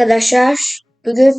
Arkadaşlar bugün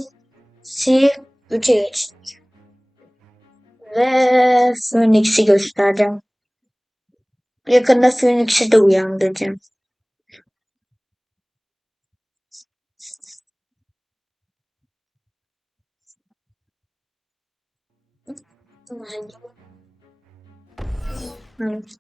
C3'e geçtik. Ve Phoenix'i göstereceğim. Yakında Phoenix'i de uyandıracağım. Evet.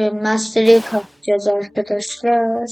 E, Master'ı kapacağız arkadaşlar.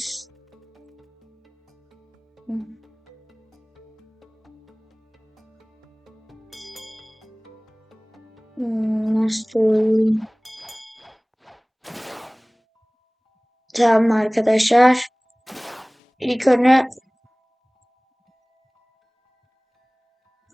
Hmm, Master. Tamam arkadaşlar. İlk önce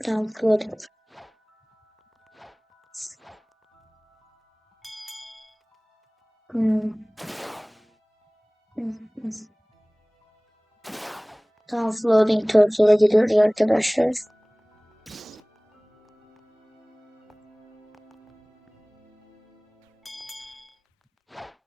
Tamam kıladım. Hmm. Hmm, hmm. Tamam floating turtle'a gidiyoruz arkadaşlar.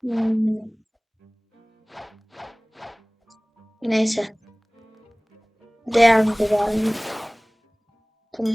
Hmm. Neyse. Devam edelim. Tamam.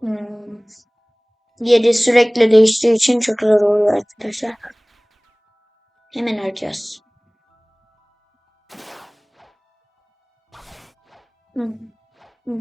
Hmm. Yeri sürekli değiştiği için çok zor oluyor arkadaşlar. Hemen arayacağız. Hmm. Hmm.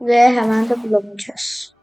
Ve hemen de bulamayacağız.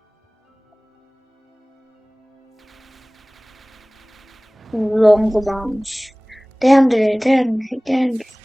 Longu varmış. Deandre, Deandre, Deandre.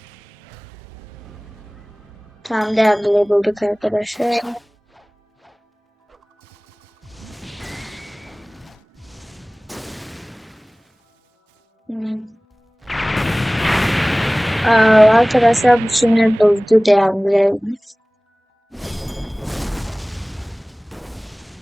Tamam Deandre'yi bulduk arkadaşlar. Hmm. Aa, arkadaşlar bu sinir bozucu Deandre.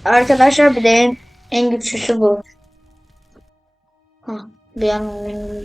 Arkadaşlar bir de en, en güçlüsü bu. Ha, bir an oyunum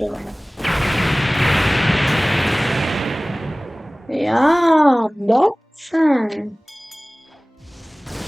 Ya bak sen.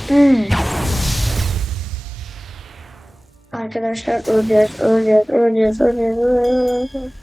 Hmm. Arkadaşlar öleceğiz, öleceğiz, öleceğiz, öleceğiz, öleceğiz.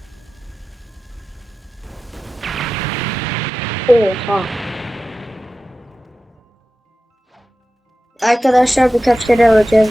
Oha. Arkadaşlar birkaç kere öleceğiz.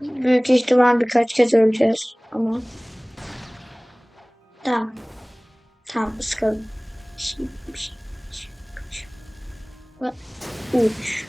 Büyük ihtimal birkaç kez öleceğiz ama. Tamam. Tamam ıskalım. Şimdi bir şey. Uç.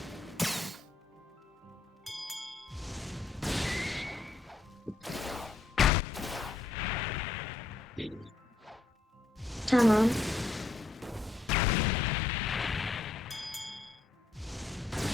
Tamam.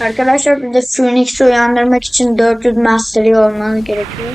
Arkadaşlar bir de Phoenix'i uyandırmak için 400 Mastery olmanız gerekiyor.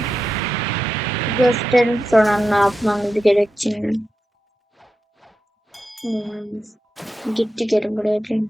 Gösterin sonra ne yapmanız gerektiğini. Hmm. Gitti geri buraya değil mi?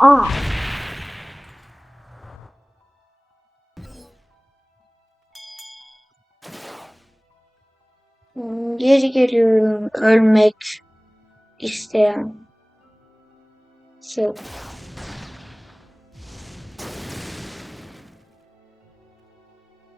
Aa. Geri geliyorum ölmek isteyen. Şey.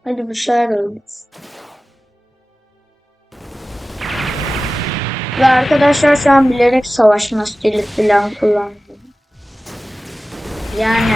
Hadi bir şeyler öldür. Ve arkadaşlar şu an bilerek savaşma stili falan kullandım. Yani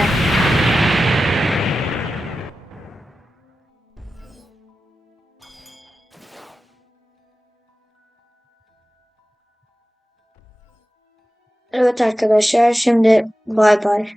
Evet arkadaşlar şimdi bay bay.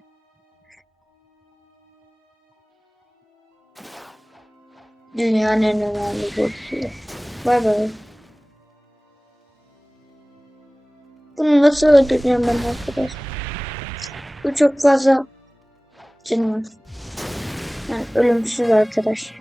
Dünyanın en önemli burcu. Bay bay. Bunu nasıl öldüreceğim ben arkadaşlar? Bu çok fazla canım. Yani ölümsüz arkadaş.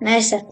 Neyse.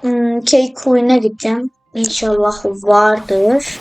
Hmm, Cake Queen'e gideceğim. İnşallah vardır.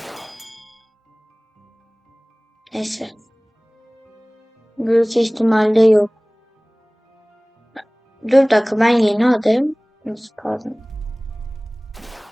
Neyse. Büyük ihtimalle yok. Dur dakika ben yeni adayım. Pardon.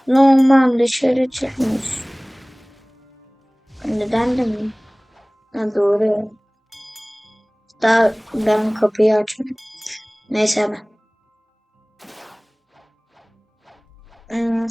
Normal dışarı çıkmış. Neden de mi? Ha, doğru. Daha ben kapıyı açmadım. Neyse hemen. Hmm.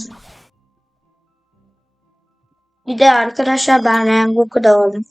Bir de arkadaşlar ben Rengoku da aldım.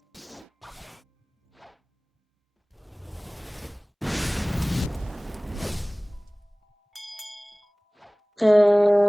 Ee,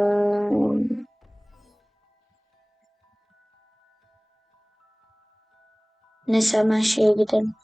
Neyse hemen şeye gidelim.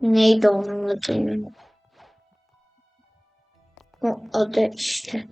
Neydi onun adı? O adı işte.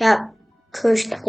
Ya. Köşk.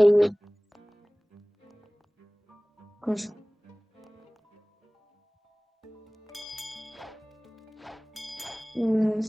Hmm.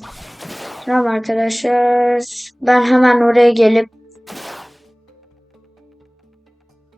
Tamam arkadaşlar. Ben hemen oraya gelip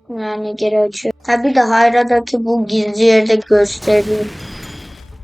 yani geri açıyorum. Ha bir de Hayra'daki bu gizli yerde gösteriyor.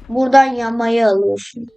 Buradan yamayı alıyorsun.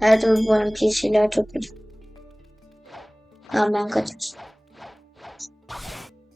Evet bu NPC'ler çok. Tamam ben kaçar.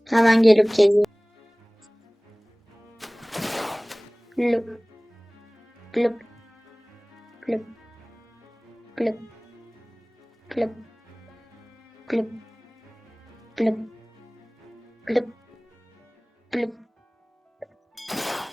Hemen gelip geliyorum. Blip. Blip. Blip. Blip. Blip. Blip. Blip. Blip. Blip.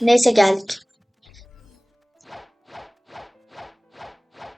Neyse geldik.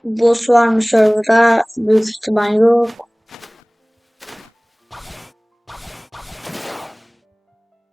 Boss var mı serverda? Büyük ihtimal yok.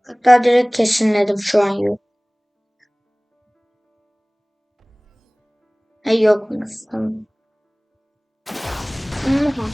Hatta direkt kesinledim şu an yok. Ha yokmuş. Tamam. Muha.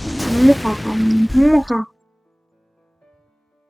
Muha. Muha.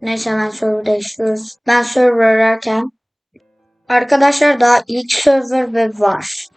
Neyse hemen server değiştiriyoruz. Ben server ararken arkadaşlar daha ilk server ve var.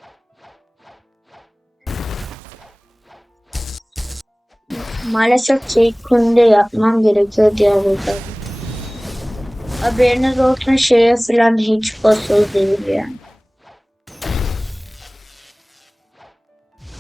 Maalesef kunde yapmam gerekiyor diğer burada. Haberiniz olsun şeye falan hiç basılı değil yani.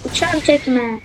Uçan tekme.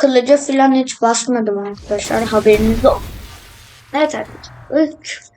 Kılıca falan hiç basmadım arkadaşlar. Haberiniz olsun. Evet arkadaşlar.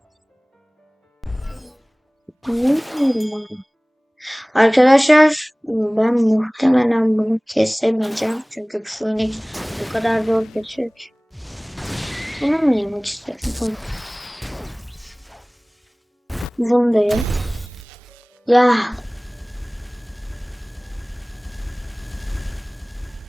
Arkadaşlar ben muhtemelen bunu kesemeyeceğim. Çünkü Phoenix bu kadar zor geçiyor ki. Bunu mu yemek istedim? Bunu da ye. Ya.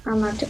Anladım.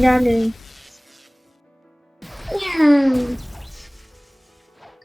Geldim. Ya.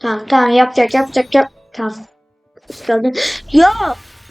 Tamam tamam yapacak yapacak yap. Tamam. Ya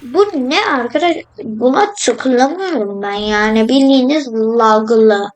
bu ne arkadaş? Buna tıklamıyorum ben yani bildiğiniz laglı.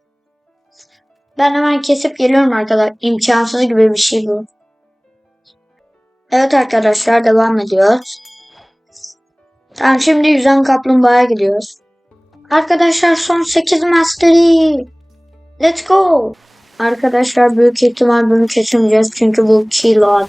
Ben hemen kesip geliyorum arkadaşlar. İmkansız gibi bir şey bu. Evet arkadaşlar devam ediyoruz. Tamam şimdi yüzen kaplumbağaya gidiyoruz. Arkadaşlar son 8 mastery. Let's go. Arkadaşlar büyük ihtimal bunu kesemeyeceğiz çünkü bu kilo adı.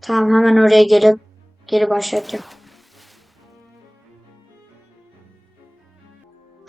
Tamam hemen oraya gelip geri başlatacağım.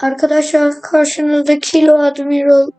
Arkadaşlar karşınızda Kilo Admiral.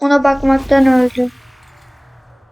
Ona bakmaktan öldü.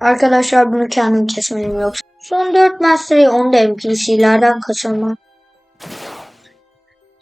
Arkadaşlar bunu kendim kesmeliyim yoksa. Son 4 Master'ı 10 da NPC'lerden kaçırmam.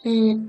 Hmm.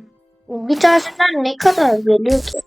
Bir tanesinden ne kadar geliyor ki?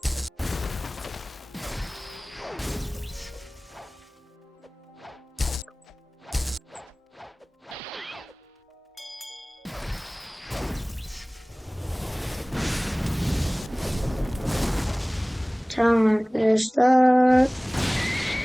Tamam arkadaşlar.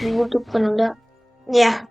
Vurduk bunu da. Ya.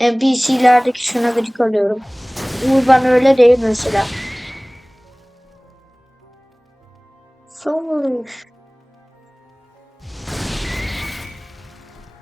NPC'lerdeki şuna gıcık alıyorum. Urban öyle değil mesela. Sonuç.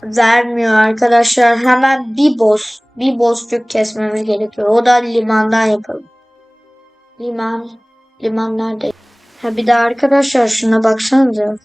Vermiyor arkadaşlar. Hemen bir boss. Bir bossçuk kesmemiz gerekiyor. O da limandan yapalım. Liman. Liman nerede? Ha bir de arkadaşlar şuna baksanıza.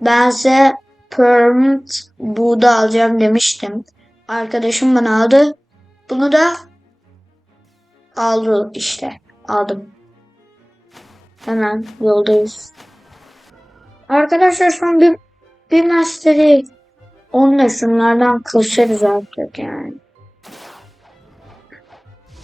Ben size permanent buğda alacağım demiştim. Arkadaşım bana aldı. Bunu da aldı işte. Aldım. Hemen yoldayız. Arkadaşlar son bir bir master'i onunla şunlardan kasarız artık yani.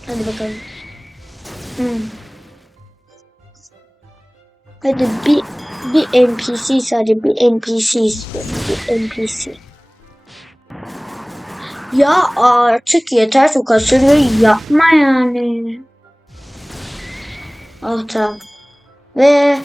Hadi bakalım. Hmm. Hadi bir bir NPC sadece bir NPC istiyorum. Bir NPC. Ya artık yeter şu kasırgayı yapma yani. Oh tamam. Ve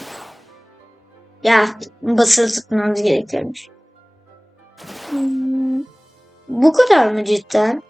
ya basılı tutmamız gerekiyormuş. Bu kadar mı cidden?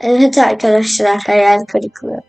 Evet arkadaşlar hayal kırıklığı.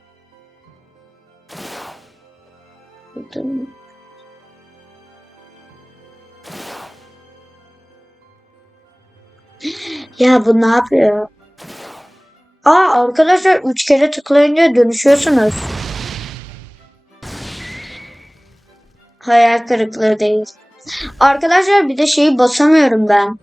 Ya bu ne yapıyor? Aa arkadaşlar 3 kere tıklayınca dönüşüyorsunuz. Hayal kırıklığı değil. Arkadaşlar bir de şeyi basamıyorum ben.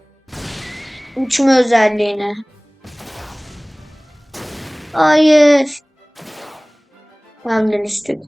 Uçma özelliğine. Hayır. Tam dönüştük.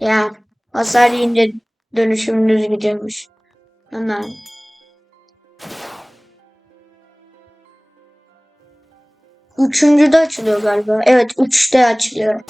Ya hasar yiyince dönüşümünüz gidiyormuş. Hemen. Üçüncüde açılıyor galiba. Evet üçte açılıyor.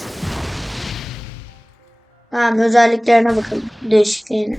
Tamam özelliklerine bakalım. Değişikliğine.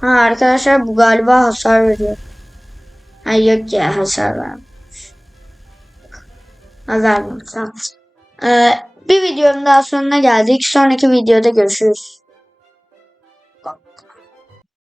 Ha arkadaşlar bu galiba hasar veriyor. Ha yok ya hasar vermiş. Ha vermemiş. Ee, bir videonun daha sonuna geldik. Sonraki videoda görüşürüz.